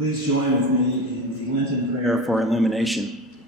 Please join with me in the Lenten prayer for illumination.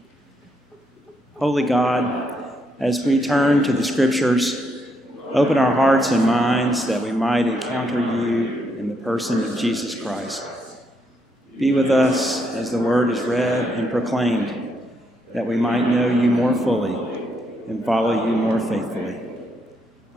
Holy God, as we turn to the Scriptures, open our hearts and minds that we might encounter you in the person of Jesus Christ. Be with us as the word is read and proclaimed, that we might know you more fully and follow you more faithfully.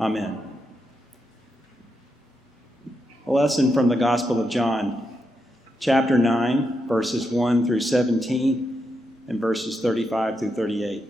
Amen. A lesson from the Gospel of John chapter 9, verses 1 through 17, and verses 35 through 38.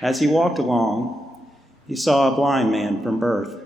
As he walked along, he saw a blind man from birth.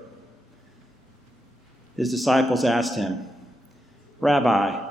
His disciples asked him, Rabbi,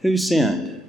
who sinned,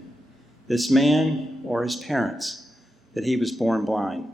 this man or his parents, that he was born blind?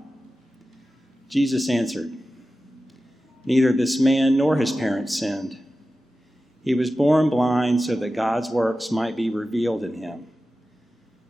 Jesus answered, Neither this man nor his parents sinned he was born blind so that God's works might be revealed in him.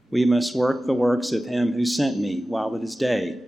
We must work the works of him who sent me while it is day.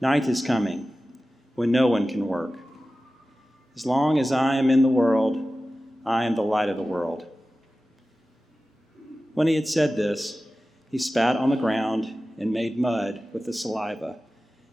Night is coming when no one can work. As long as I am in the world, I am the light of the world. When he had said this, he spat on the ground and made mud with the saliva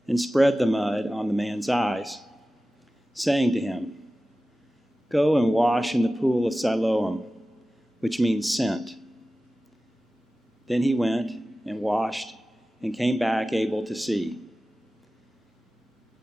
and spread the mud on the man's eyes, saying to him, Go and wash in the pool of Siloam, which means sent. Then he went and washed and came back able to see.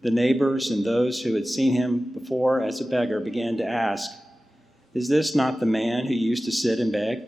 The neighbors and those who had seen him before as a beggar began to ask, Is this not the man who used to sit and beg?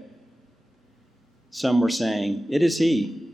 Some were saying, It is he.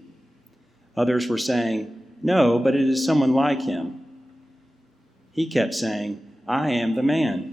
Others were saying, No, but it is someone like him. He kept saying, I am the man.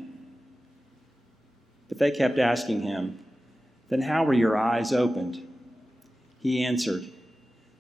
But they kept asking him, Then how were your eyes opened? He answered,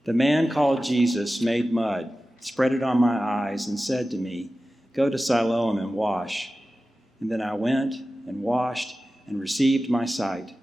The man called Jesus made mud, spread it on my eyes, and said to me, Go to Siloam and wash. And then I went and washed and received my sight.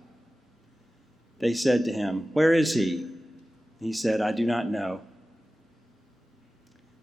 They said to him, Where is he? He said, I do not know.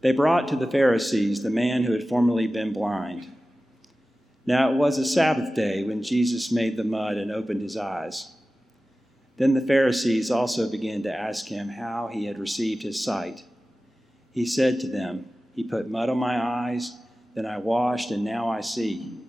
They brought to the Pharisees the man who had formerly been blind. Now it was a Sabbath day when Jesus made the mud and opened his eyes. Then the Pharisees also began to ask him how he had received his sight. He said to them, He put mud on my eyes, then I washed, and now I see.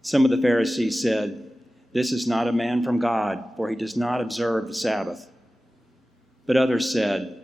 Some of the Pharisees said, This is not a man from God, for he does not observe the Sabbath. But others said,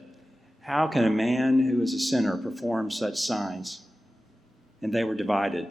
How can a man who is a sinner perform such signs? And they were divided.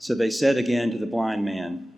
So they said again to the blind man,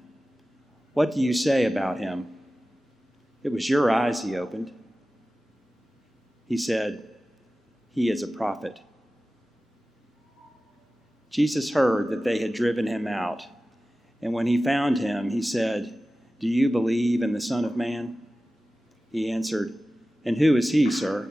What do you say about him? It was your eyes he opened. He said, He is a prophet. Jesus heard that they had driven him out, and when he found him, he said, Do you believe in the Son of Man? He answered, And who is he, sir?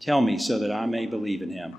Tell me so that I may believe in him.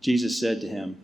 Jesus said to him,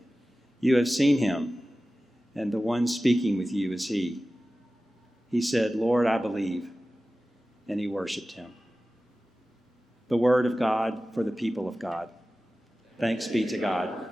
you have seen him, and the one speaking with you is he. He said, Lord, I believe. And he worshiped him. The word of God for the people of God. Thanks be to God.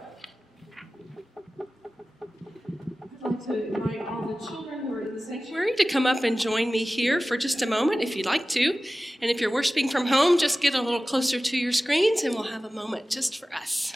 I'd like to invite all the children who are in the sanctuary to come up and join me here for just a moment if you'd like to. And if you're worshiping from home, just get a little closer to your screens and we'll have a moment just for us.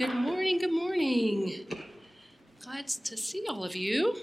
Good morning, good morning. Glad to see all of you.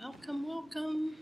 Welcome, welcome.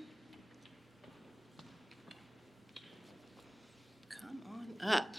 Come on up.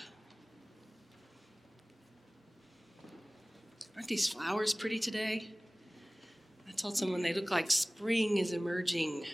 Aren't these flowers pretty today? I told someone they look like spring is emerging.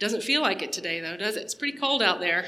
Doesn't feel like it today, though, does it? It's pretty cold out there,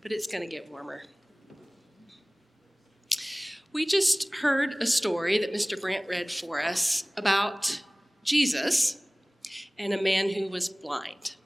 but it's going to get warmer. We just heard a story that Mr. Brandt read for us about Jesus and a man who was blind.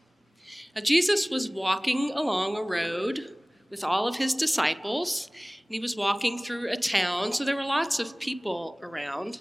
Now, Jesus was walking along a road with all of his disciples, and he was walking through a town, so there were lots of people around.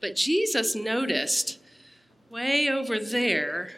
But Jesus noticed way over there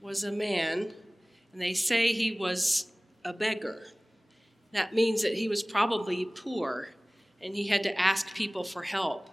was a man, and they say he was a beggar. That means that he was probably poor and he had to ask people for help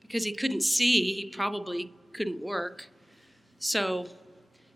because he couldn't see, he probably couldn't work. So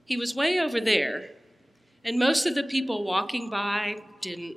he was way over there. And most of the people walking by didn't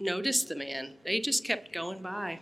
notice the man, they just kept going by.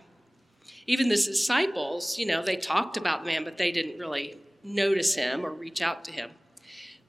Even the disciples, you know, they talked about the man, but they didn't really notice him or reach out to him.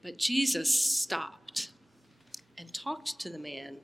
But Jesus stopped and talked to the man.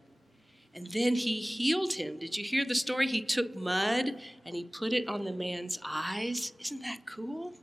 And then he healed him. Did you hear the story? He took mud and he put it on the man's eyes. Isn't that cool?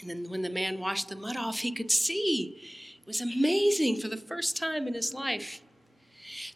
And then when the man washed the mud off, he could see. It was amazing for the first time in his life.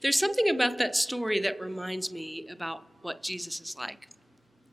There's something about that story that reminds me about what Jesus is like.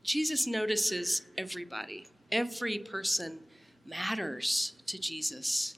Jesus notices everybody, every person matters to Jesus.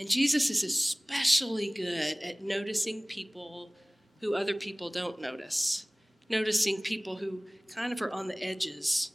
And Jesus is especially good at noticing people who other people don't notice, noticing people who kind of are on the edges,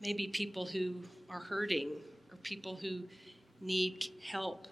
maybe people who are hurting or people who need help.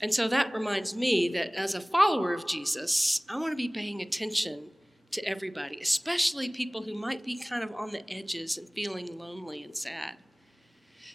And so that reminds me that as a follower of Jesus, I want to be paying attention to everybody, especially people who might be kind of on the edges and feeling lonely and sad.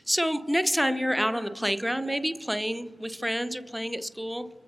So, next time you're out on the playground, maybe playing with friends or playing at school,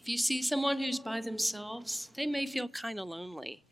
if you see someone who's by themselves, they may feel kind of lonely.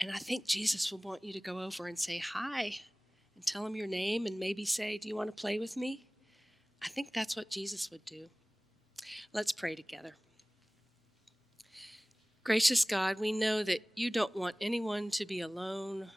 And I think Jesus will want you to go over and say hi and tell them your name and maybe say, Do you want to play with me? I think that's what Jesus would do. Let's pray together. Gracious God, we know that you don't want anyone to be alone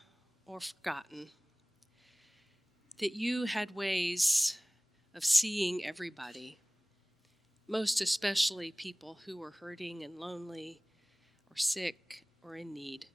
or forgotten that you had ways of seeing everybody, most especially people who are hurting and lonely or sick or in need.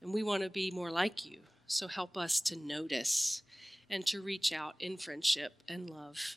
And we want to be more like you, so help us to notice and to reach out in friendship and love.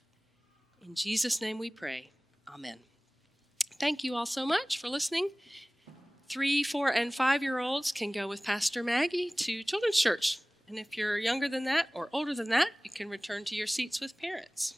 In Jesus' name we pray. Amen. Thank you all so much for listening. Three, four, and five year olds can go with Pastor Maggie to Children's Church. And if you're younger than that or older than that, you can return to your seats with parents.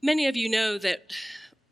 Many of you know that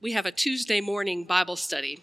we have a Tuesday morning Bible study.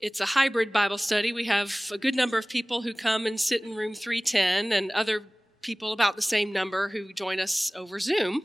It's a hybrid Bible study. We have a good number of people who come and sit in room 310 and other people about the same number who join us over Zoom.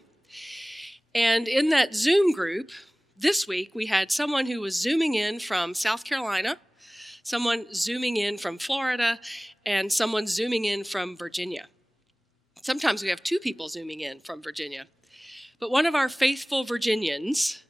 And in that Zoom group, this week we had someone who was zooming in from South Carolina, someone zooming in from Florida, and someone zooming in from Virginia. Sometimes we have two people zooming in from Virginia. But one of our faithful Virginians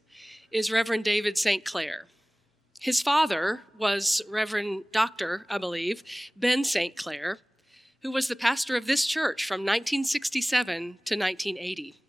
is Reverend David St. Clair. His father was Reverend Dr., I believe, Ben St. Clair, who was the pastor of this church from 1967 to 1980.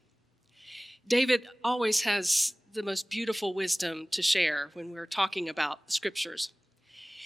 David always has the most beautiful wisdom to share when we're talking about scriptures.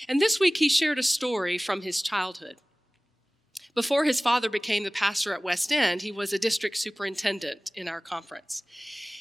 And this week he shared a story from his childhood. Before his father became the pastor at West End, he was a district superintendent in our conference.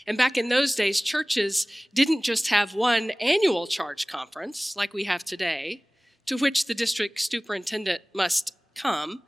And back in those days, churches didn't just have one annual charge conference like we have today, to which the district superintendent must come.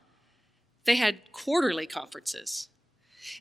They had quarterly conferences.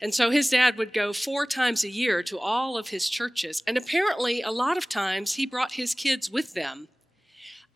And so his dad would go four times a year to all of his churches. And apparently, a lot of times, he brought his kids with them.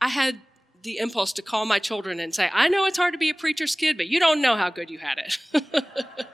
I had the impulse to call my children and say, I know it's hard to be a preacher's kid, but you don't know how good you had it.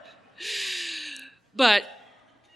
but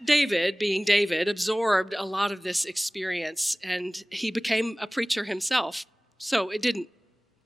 David, being David, absorbed a lot of this experience and he became a preacher himself. So it didn't,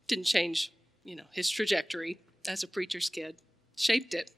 didn't change, you know, his trajectory as a preacher's kid, shaped it.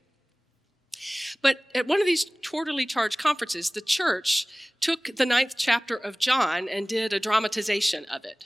But at one of these quarterly charge conferences, the church took the ninth chapter of John and did a dramatization of it.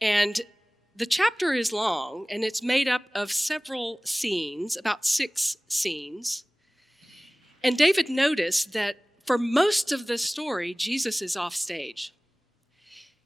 And the chapter is long and it's made up of several scenes, about six scenes. And David noticed that for most of the story, Jesus is off stage.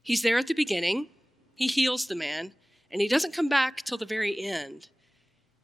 He's there at the beginning, he heals the man, and he doesn't come back till the very end.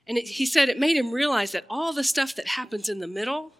And it, he said it made him realize that all the stuff that happens in the middle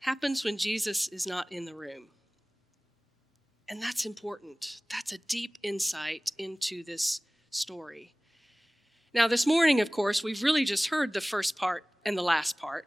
happens when Jesus is not in the room. And that's important. That's a deep insight into this story. Now, this morning, of course, we've really just heard the first part and the last part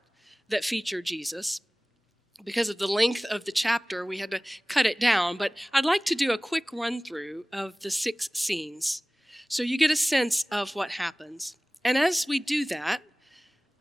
that feature Jesus. because of the length of the chapter, we had to cut it down, but I'd like to do a quick run through of the six scenes so you get a sense of what happens. And as we do that,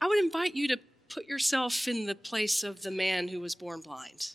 I would invite you to put yourself in the place of the man who was born blind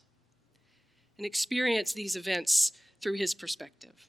and experience these events through his perspective.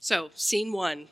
So, scene one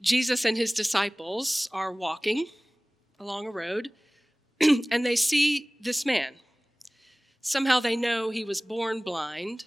Jesus and his disciples are walking along a road, and they see this man. Somehow they know he was born blind.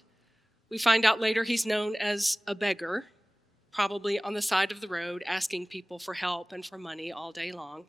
We find out later he's known as a beggar, probably on the side of the road asking people for help and for money all day long.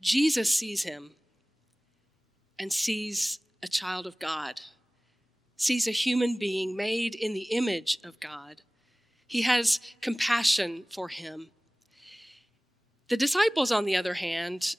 Jesus sees him and sees a child of God, sees a human being made in the image of God. He has compassion for him. The disciples, on the other hand,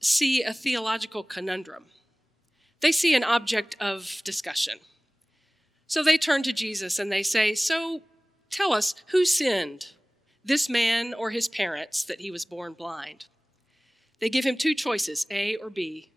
see a theological conundrum. They see an object of discussion. So they turn to Jesus and they say, So tell us, who sinned, this man or his parents, that he was born blind? They give him two choices, A or B.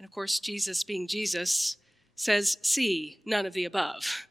And of course, Jesus, being Jesus, says See, none of the above.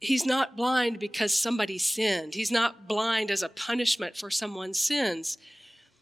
He's not blind because somebody sinned. He's not blind as a punishment for someone's sins.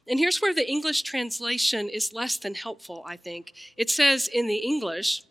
And here's where the English translation is less than helpful, I think. It says in the English,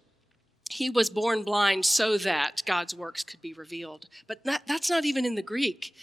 he was born blind so that God's works could be revealed. But that, that's not even in the Greek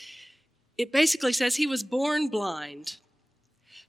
it basically says he was born blind.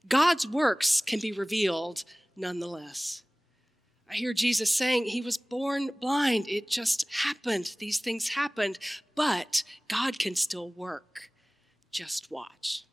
God's works can be revealed nonetheless. I hear Jesus saying he was born blind. It just happened. These things happened, but God can still work. Just watch.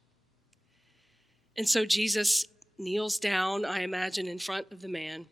And so Jesus kneels down, I imagine, in front of the man,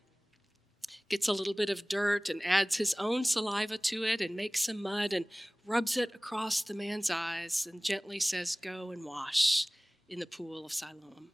gets a little bit of dirt and adds his own saliva to it and makes some mud and rubs it across the man's eyes, and gently says, Go and wash in the pool of Siloam.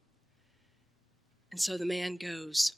And so the man goes.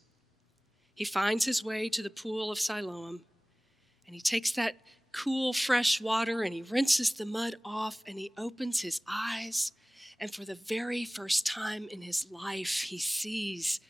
He finds his way to the pool of Siloam, and he takes that cool, fresh water and he rinses the mud off and he opens his eyes. And for the very first time in his life, he sees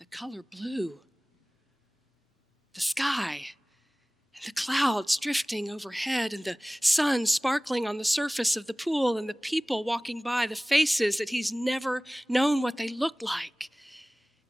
the color blue, the sky and the clouds drifting overhead, and the sun sparkling on the surface of the pool, and the people walking by, the faces that he's never known what they look like.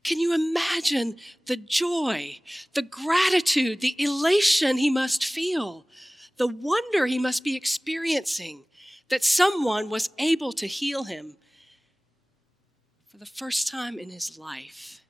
Can you imagine the joy, the gratitude, the elation he must feel, the wonder he must be experiencing that someone was able to heal him for the first time in his life?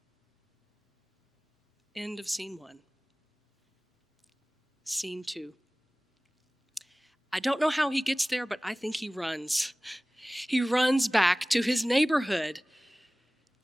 End of scene one scene two. I don't know how he gets there, but I think he runs. He runs back to his neighborhood,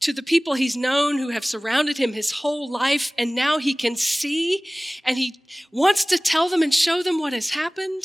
to the people he's known who have surrounded him his whole life, and now he can see and he wants to tell them and show them what has happened.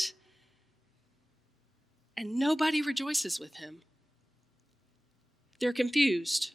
And nobody rejoices with him. They're confused.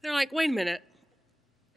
They're like, wait a minute.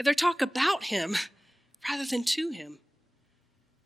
They talk about him rather than to him.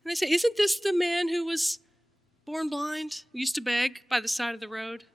And they say, Isn't this the man who was born blind, used to beg by the side of the road?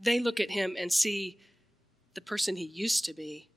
They look at him and see the person he used to be.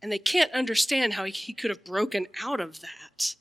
And they can't understand how he could have broken out of that.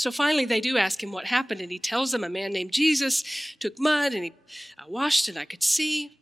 So finally, they do ask him what happened, and he tells them a man named Jesus took mud and he uh, washed, and I could see.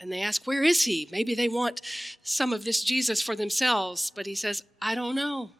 And they ask, Where is he? Maybe they want some of this Jesus for themselves, but he says, I don't know.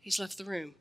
He's left the room.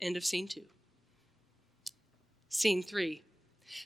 End of scene two. Scene three.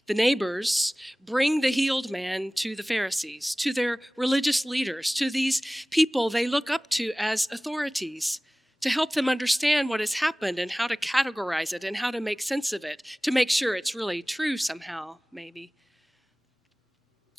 The neighbors bring the healed man to the Pharisees, to their religious leaders, to these people they look up to as authorities, to help them understand what has happened and how to categorize it and how to make sense of it, to make sure it's really true somehow, maybe.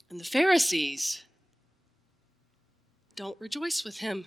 And the Pharisees don't rejoice with him.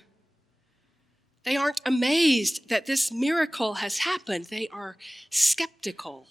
They aren't amazed that this miracle has happened. They are skeptical.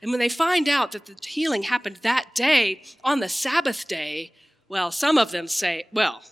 And when they find out that the healing happened that day on the Sabbath day, well, some of them say, well,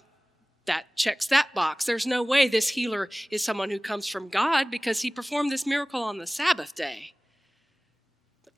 that checks that box. There's no way this healer is someone who comes from God because he performed this miracle on the Sabbath day.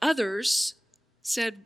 Others said,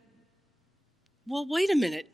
well, wait a minute.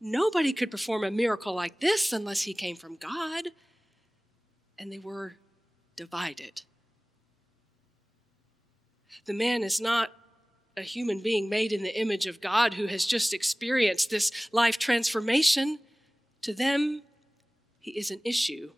Nobody could perform a miracle like this unless he came from God. And they were divided. The man is not a human being made in the image of God who has just experienced this life transformation. To them, he is an issue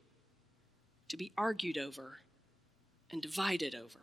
to be argued over and divided over.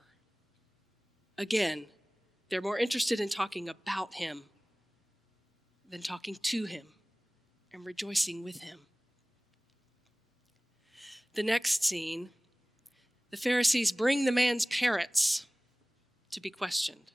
Again, they're more interested in talking about him than talking to him and rejoicing with him. The next scene the Pharisees bring the man's parents to be questioned.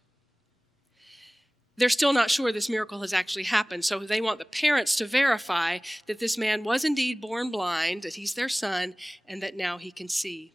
They're still not sure this miracle has actually happened, so they want the parents to verify that this man was indeed born blind, that he's their son, and that now he can see.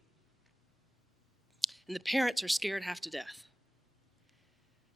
And the parents are scared half to death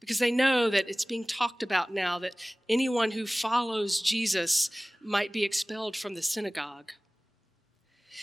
because they know that it's being talked about now that anyone who follows Jesus might be expelled from the synagogue.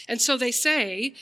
And so they say,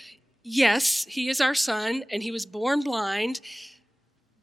Yes, he is our son, and he was born blind,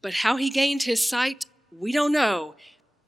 but how he gained his sight, we don't know.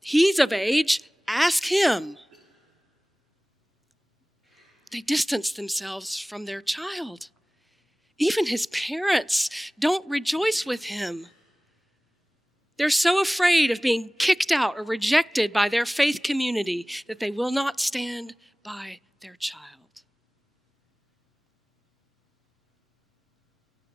He's of age, ask him. They distance themselves from their child. Even his parents don't rejoice with him. They're so afraid of being kicked out or rejected by their faith community that they will not stand by their child.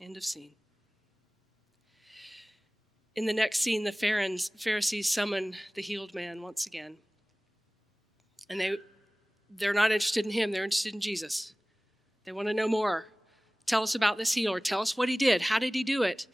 End of scene. In the next scene, the Pharisees summon the healed man once again. And they, they're not interested in him, they're interested in Jesus. They want to know more. Tell us about this healer. Tell us what he did. How did he do it?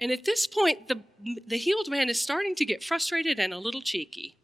And at this point, the, the healed man is starting to get frustrated and a little cheeky.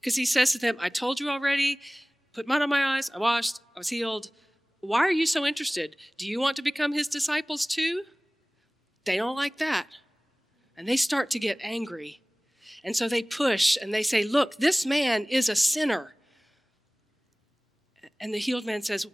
Because he says to them, I told you already, put mud on my eyes, I washed, I was healed. Why are you so interested? Do you want to become his disciples too? They don't like that. And they start to get angry. And so they push and they say, Look, this man is a sinner. And the healed man says,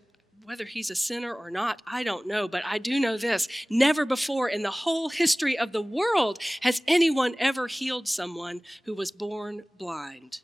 whether he's a sinner or not, I don't know, but I do know this. Never before in the whole history of the world has anyone ever healed someone who was born blind.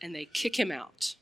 And they kick him out.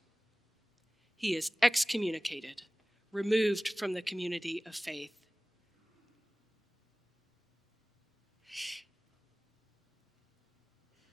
He is excommunicated, removed from the community of faith.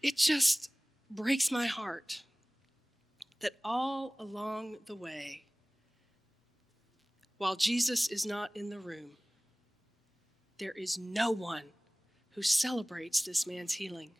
It just breaks my heart that all along the way, while Jesus is not in the room, there is no one who celebrates this man's healing.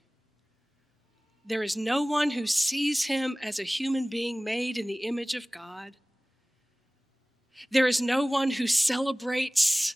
There is no one who sees him as a human being made in the image of God. There is no one who celebrates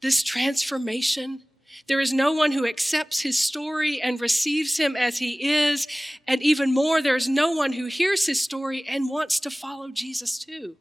this transformation. There is no one who accepts his story and receives him as he is. And even more, there is no one who hears his story and wants to follow Jesus too.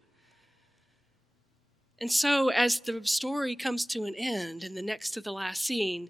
And so, as the story comes to an end, in the next to the last scene,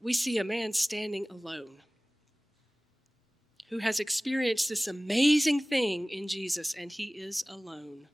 we see a man standing alone who has experienced this amazing thing in Jesus, and he is alone.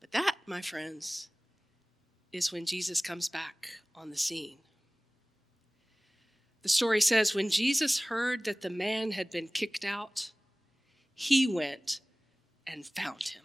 But that, my friends, is when Jesus comes back on the scene. The story says when Jesus heard that the man had been kicked out, he went and found him.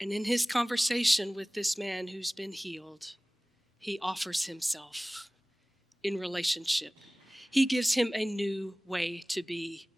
And in his conversation with this man who's been healed, he offers himself in relationship. He gives him a new way to be.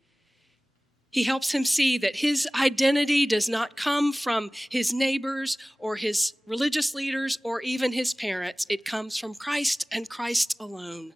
He helps him see that his identity does not come from his neighbors or his religious leaders or even his parents. It comes from Christ and Christ alone.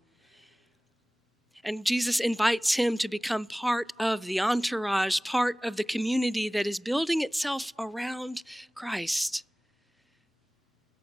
And Jesus invites him to become part of the entourage, part of the community that is building itself around Christ,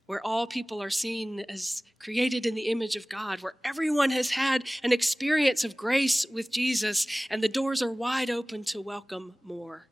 where all people are seen as created in the image of God, where everyone has had an experience of grace with Jesus, and the doors are wide open to welcome more.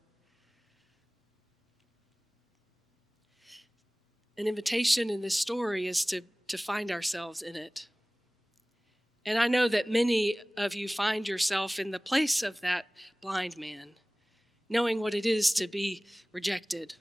An invitation in this story is to, to find ourselves in it and I know that many of you find yourself in the place of that blind man, knowing what it is to be rejected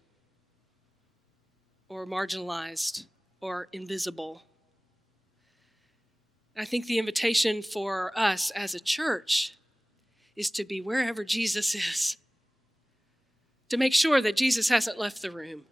or marginalized or invisible I think the invitation for us as a church is to be wherever Jesus is, to make sure that Jesus hasn't left the room.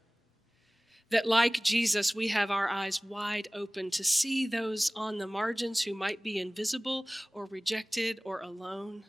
That, like Jesus, we have our eyes wide open to see those on the margins who might be invisible or rejected or alone.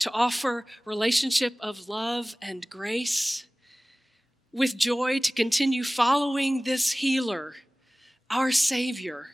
To offer relationship of love and grace with joy to continue following this healer, our Savior,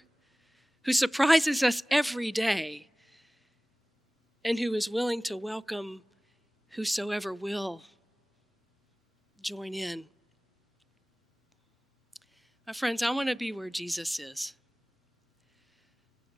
who surprises us every day and who is willing to welcome whosoever will join in. My friends, I want to be where Jesus is.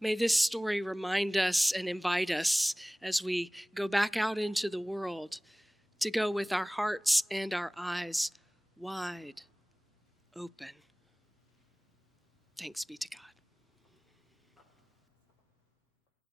May this story remind us and invite us as we go back out into the world to go with our hearts and our eyes wide open. Thanks be to God.